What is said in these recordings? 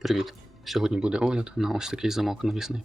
Привіт! Сьогодні буде огляд на ось такий замок навісний.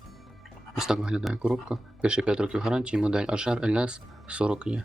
Ось так виглядає коробка. Пише 5 років гарантії, модель HR LS 40E.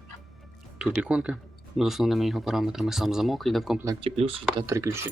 Тут іконки з основними його параметрами, сам замок йде в комплекті, плюс йде три ключі.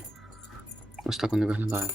Ось так вони виглядають.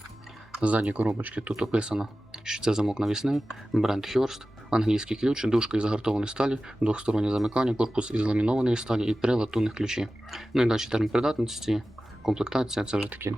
Ззаді коробочки тут описано, що це замок навісний, бренд Hurst, англійський ключ, дужка із загартованої сталі, двохстороннє замикання, корпус із ламінованої сталі і три латунних ключі. Ну і далі термін придатності, комплектація це вже такі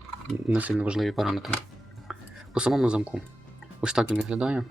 не сильно важливі параметри. По самому замку. Ось так він виглядає.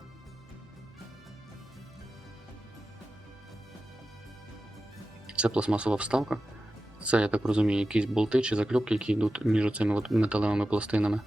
Це пластмасова вставка. Це, я так розумію, якісь болти чи закльопки, які йдуть між цими металевими пластинами.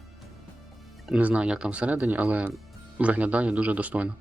Не знаю, як там всередині, але виглядає дуже достойно.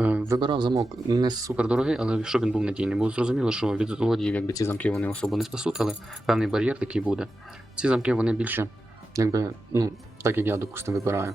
Е, Вибирав замок не супер дорогий, але щоб він був надійний. Бо зрозуміло, що від злодіїв якби, ці замки вони особо не спасуть, але певний бар'єр такий буде. Ці замки вони більше, якби, ну, так як я, допустимо, вибираю.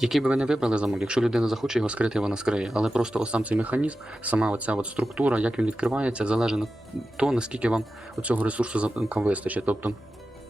Який би ви не вибрали замок, якщо людина захоче його скрити, вона скриє. Але просто сам цей механізм, сама оця от структура, як він відкривається, залежить від того, наскільки вам цього ресурсу замка вистачить. Тобто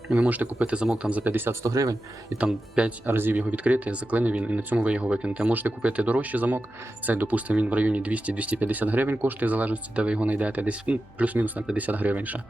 ви можете купити замок там за 50-100 гривень і там 5 разів його відкрити, заклине він, і на цьому ви його викинете. Можете купити дорожчий замок, цей, допустимо, він в районі 200-250 гривень коштує, в залежності, де ви його знайдете, десь ну, плюс-мінус на 50 гривень ще.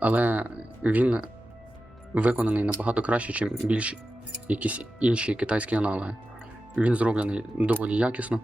Але він виконаний набагато краще, ніж більш якісь інші китайські аналоги. Він зроблений доволі якісно,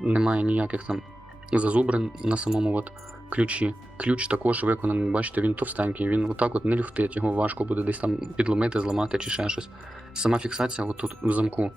немає ніяких там зазубрин на самому от ключі. Ключ також виконаний, бачите, він товстенький, він отак от не люфтить, його важко буде десь там підломити, зламати чи ще щось. Сама фіксація отут в замку.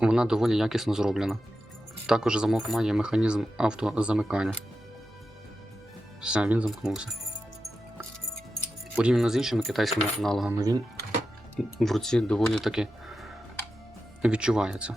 Вона доволі якісно зроблена. Також замок має механізм автозамикання. Все, він замкнувся. Порівняно з іншими китайськими аналогами, він в руці доволі таки відчувається.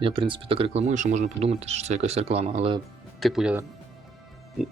Я, в принципі, так рекламую, що можна подумати, що це якась реклама, але, типу, я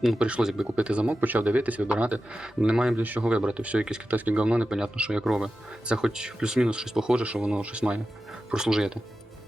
ну, прийшлось якби купити замок, почав дивитись, вибирати. Немає для чого вибрати. Все якесь китайське говно, непонятно, що як робить. Це хоч плюс-мінус щось похоже, що воно щось має прослужити.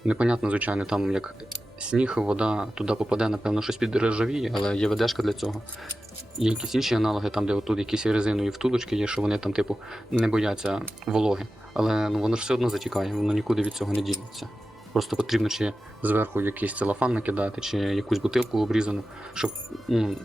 Непонятно, звичайно, там як сніг, вода туди попаде, напевно, щось під підржавіє, але є ведешка для цього. Є якісь інші аналоги, там, де отут якісь резинові втулочки є, що вони там, типу, не бояться вологи. Але ну, воно ж все одно затікає, воно нікуди від цього не дінеться. Просто потрібно чи зверху якийсь целофан накидати, чи якусь бутилку обрізану, щоб ну,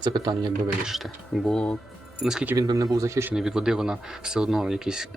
це питання якби вирішити. Бо наскільки він би не був захищений від води, вона все одно якісь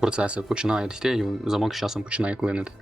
процеси починає йти, і замок з часом починає клинити.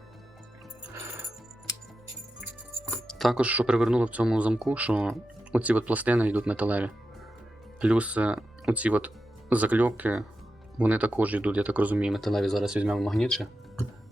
Також, що привернуло в цьому замку, що оці от пластини йдуть металеві. Плюс е, оці от закльопки, вони також йдуть, я так розумію, металеві. Зараз візьмемо магніт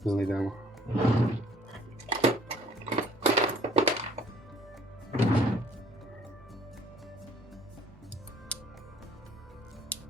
знайдемо.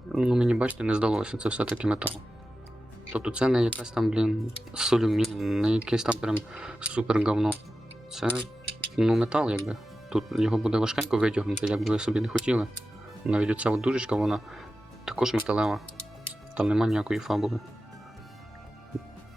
Ну, мені бачите, не здалося, це все-таки метал. Тобто це не якась там, блін, солюмін, не якесь там прям супер говно. Це ну, метал, якби. Тут його буде важкенько витягнути, як би ви собі не хотіли. Навіть оця от дужечка, вона також металева. Там нема ніякої фабули.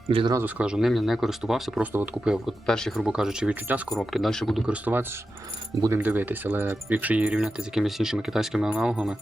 Відразу скажу, ним я не користувався, просто от купив. От перші, грубо кажучи, відчуття з коробки, далі буду користуватися, будемо дивитися. Але якщо її рівняти з якимись іншими китайськими аналогами,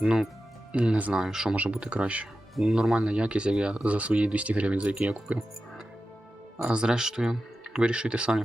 ну не знаю, що може бути краще. Нормальна якість, як я за свої 200 гривень, за які я купив. А зрештою, вирішуйте самі.